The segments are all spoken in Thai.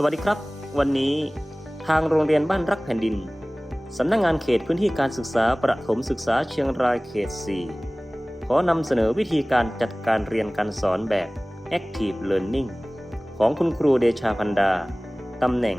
สวัสดีครับ วันนี้ทางโรงเรียนบ้านรักแผ่นดิน สำนักงงานเขตพื้นที่การศึกษาประถมศึกษาเชียงรายเขต 4 ขอนำเสนอวิธีการจัดการเรียนการสอนแบบ Active Learning ของคุณครูเดชาพันดา ตำแหน่ง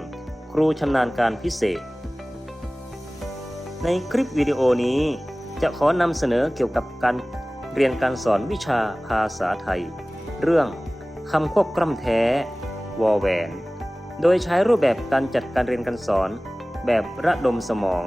ครูชำนาญการพิเศษ ในคลิปวิดีโอนี้จะขอนำเสนอเกี่ยวกับการเรียนการสอนวิชาภาษาไทย เรื่องคำควบกล้ำแท้ วอแหวน โดยใช้รูปแบบการจัดการเรียนการสอน แบบระดมสมอง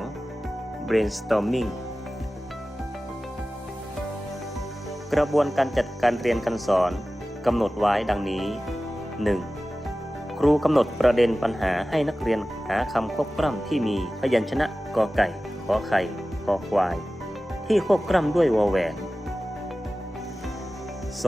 brainstorming กระบวนการจัดการเรียนการสอนกำหนดไว้ดังนี้ 1. ครูกำหนดประเด็นปัญหาให้นักเรียนหาคำควบกล้ำที่มีพยัญชนะกอไก่ขอไข่คอควาย ที่ควบกล้ำด้วยวอแหวน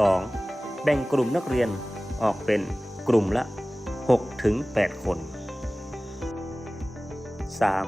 2. แบ่งกลุ่มนักเรียนออกเป็นกลุ่มละ 6ถึง8คน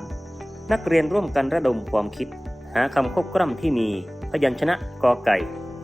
3. นักเรียนร่วมกันระดมความคิด หาคำควบกล้ำที่มีพยัญชนะกอไก่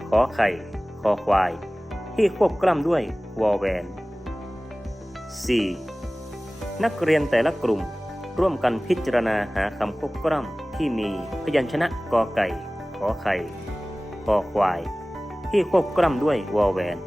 ขอไข่ คอควาย ที่ควบกล้ำด้วยวอแวน 4. นักเรียนแต่ละกลุ่มร่วมกันพิจารณาหาคำควบกล้ำที่มีพยัญชนะกอไก่ ขอไข่ คอควาย ที่ควบกล้ำด้วยวอแวน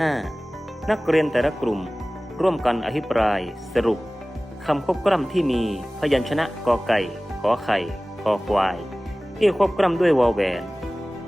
5. นักเรียนแต่ละกลุ่ม ร่วมกันอภิปราย สรุปคำควบกล้ำที่มีพยัญชนะกอไก่ขอไข่คอควายที่ควบกล้ำด้วยวอลแวน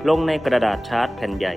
ลงในกระดาษชาร์ตแผ่นใหญ่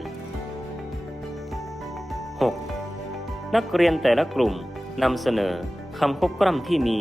6. นักเรียนแต่ละกลุ่มนำเสนอคำควบกล้ำที่มี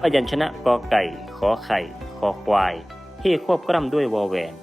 พยัญชนะกอไก่ขอไข่คอควายที่ควบกล้ำด้วยวอลแวน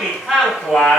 ปิดข้างขวา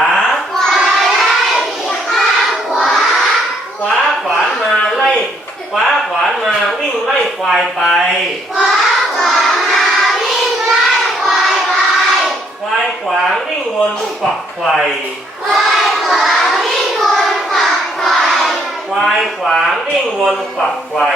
ควาไล่ปิดข้างขวา ขวาขวานมาไล่ ขวาขวานมาวิ่งไล่ควายไป ขวาขวานมาวิ่งไล่ควายไป ควายขวางวิ่งวนฝักไข่ควายขวางวิ่งวนฝักไขว่ควายขวางวิ่งวนฝักไขว่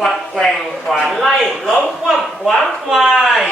กวัดแกว่งขวานไล่ล้มคว่ำขวางควาย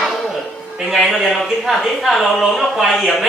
เออเป็นไงนักเรียนลองคิดภาพที่ถ้าเราล้มแล้วควายเหยียบไหม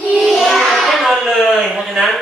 เหยียบแน่นอนเลยเพราะฉะนั้น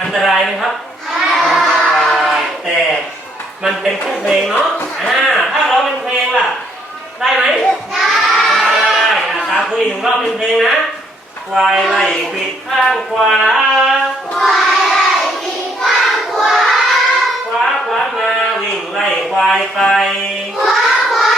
อันตรายไหมครับอันตรายแต่มันเป็นแค่เพลงเนาะอ่าถ้าเราเป็นเพลงล่ะ ได้ไหมได้อะตาคุยหนึ่งรอบเป็นเพลงนะควายไล่ปิดข้างขวา ควายไป คว้าควา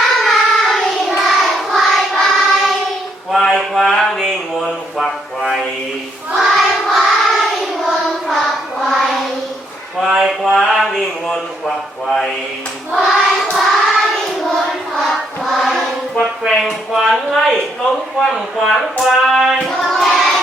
วิ่งไล่ควายไป ควายคว้าวิ่งวนควักไขว่ควายคว้าวิ่งวนควักไขว่ควายคว้าวิ่งวนควักไขว่ควายคว้าวิ่งวนควักไขว่ควักแกว่งควานไล่ล้มคว่ำขวางควาย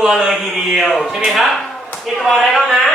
ตัวเลยทีเดียว ใช่ไหมครับ มีตัวอะไรบ้างนะ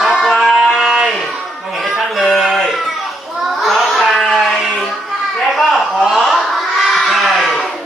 คอควายมองเห็นได้ชัดเลยขอไก่แล้วก็ขอไก่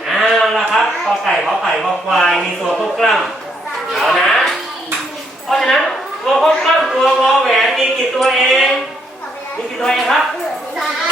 เอาละครับขอไก่ขอไก่ขอควาย มีตัวควบกล้ำเอานะ เพราะฉะนั้นตัวควบกล้ำตัววอแหวนมีกี่ตัวเอง มีกี่ตัวเองครับ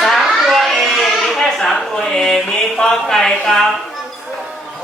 สามตัวเอง มีแค่สามตัวเอง มีกอไก่กับ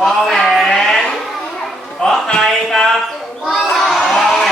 วอแหวน กับวอแหว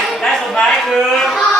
นและสุดท้ายคืออ่า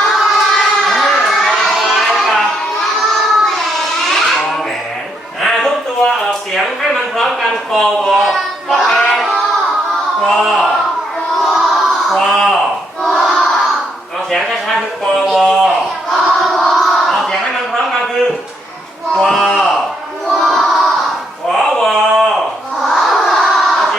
ขอควายกับวอแหวนอ่าทุกตัวออกเสียงให้มันพร้อมกันกอวอก็เป็นกอ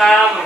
Come.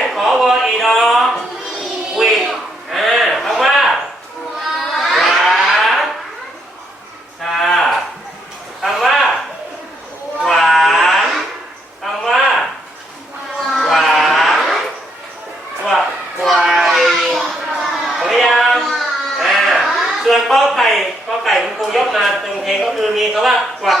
วนกอไก่กอไก่คุณครูยกมาตรงเพลงก็คือมีคำว่ากวัก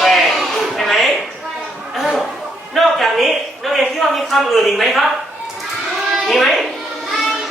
แกว่งใช่ไหมอ้าวนอกจากนี้นักเรียนคิดว่ามีคำอื่นอีกไหมครับ มีไหม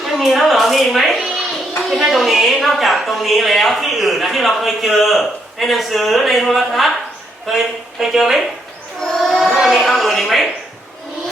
ไม่มีแล้วเหรอมีอีกไหมไม่ใช่ตรงนี้นอกจากตรงนี้แล้วที่อื่นนะที่เราเคยเจอในหนังสือในโทรทัศน์เคยเคยเจอไหมอ่ามีคำอื่นอีกไหม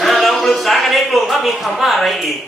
อ่าลองปรึกษากันในกลุ่มว่ามีคำว่าอะไรอีก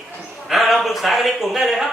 อ่าลองปรึกษากันในกลุ่มได้เลยครับ